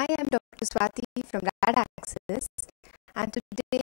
I am Dr. Swati from RaddAxis, and today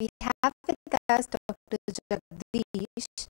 we have with us Dr. Jagdeesh,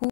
who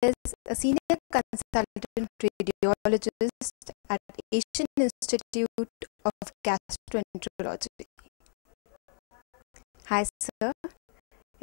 is a senior consultant radiologist at Asian Institute of Gastroenterology. Hi, sir.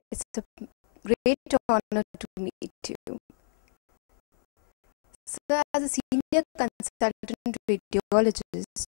It's a great honor to meet you. So, as a senior consultant radiologist,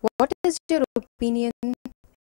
what is your opinion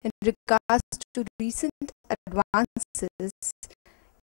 in regards to recent advances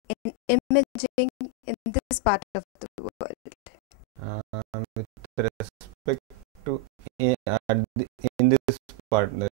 in imaging in this part of the world? uh, with respect to in, in this part uh,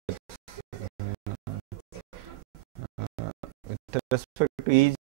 with respect to each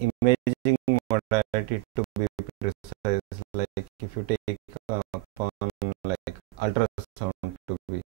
imaging modality to be precise like if you take uh, upon like ultrasound to be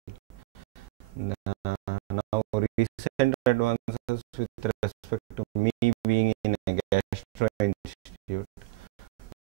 recent advances with respect to me being in a gastro institute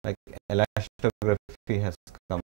like elastography has come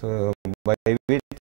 so by which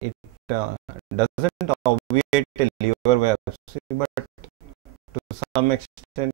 it uh, doesn't obviate a liver biopsy but to some extent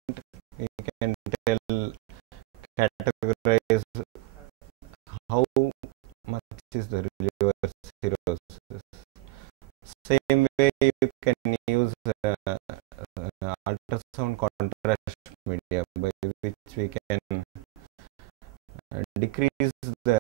can use uh, uh, ultrasound contrast media by which we can uh, decrease the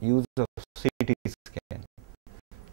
use of CT scan.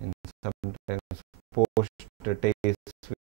And sometimes post TACE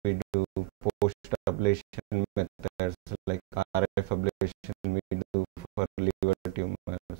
we do post ablation methods like RF ablation we do for liver tumors.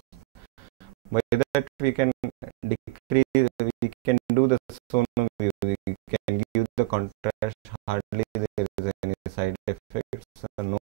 By that we can decrease, we can do the sono contrast, hardly there is any side effects, no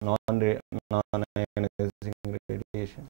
non non-ionizing radiation.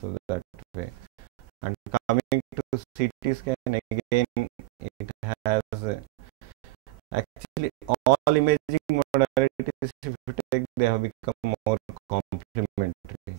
So that way. And coming to CT scan again, it has actually all imaging modalities if you take they have become more complementary.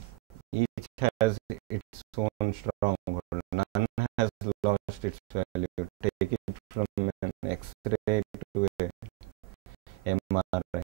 Each has its own stronghold. None has lost its value. Take X-ray to a MRI.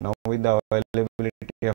Now with the availability of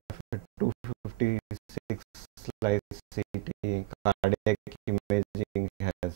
256 slice CT, cardiac imaging has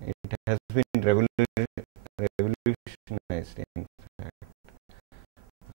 it has been revolutionized in fact.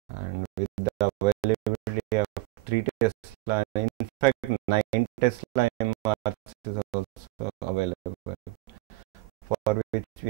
And with the availability of three Tesla, in fact nine Tesla MRs is also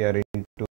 we are into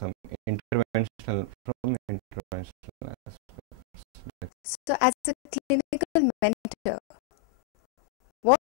some interventional from interventional aspects. So, as a clinical mentor, what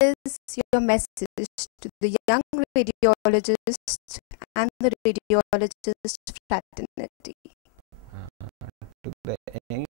is your message to the young radiologists and the radiologist fraternity? Uh, to the young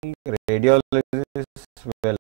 radiologists, well,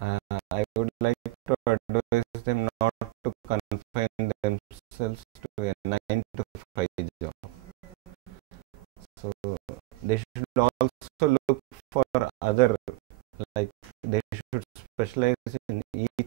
uh, I would like to advise them not to confine themselves to a 9 to also look for other, like they should specialize in each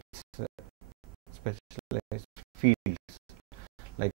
specialized fields, like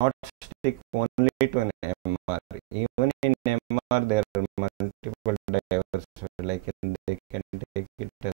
not stick only to an MR. Even in MR, there are multiple diverse, like they can take it as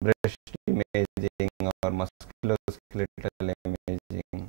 breast imaging or musculoskeletal imaging.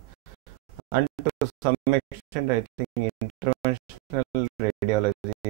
And to some extent, I think interventional radiology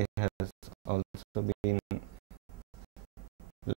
also been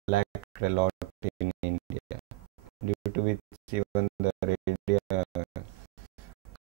lacked a lot in India, due to which even the radio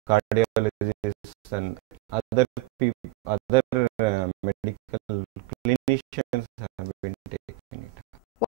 cardiologists and other people, other uh, medical clinicians have been taking it.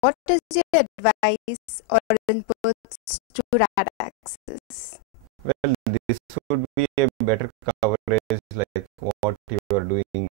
What is your advice or inputs to RAD access? Well, this would be a better coverage like what you are doing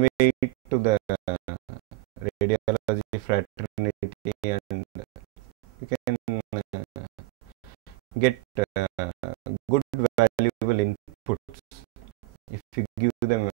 convey it to the radiology fraternity and you can uh, get uh, good valuable inputs. If you give them,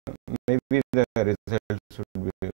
maybe the results would be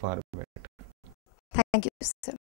far better. Thank you, sir.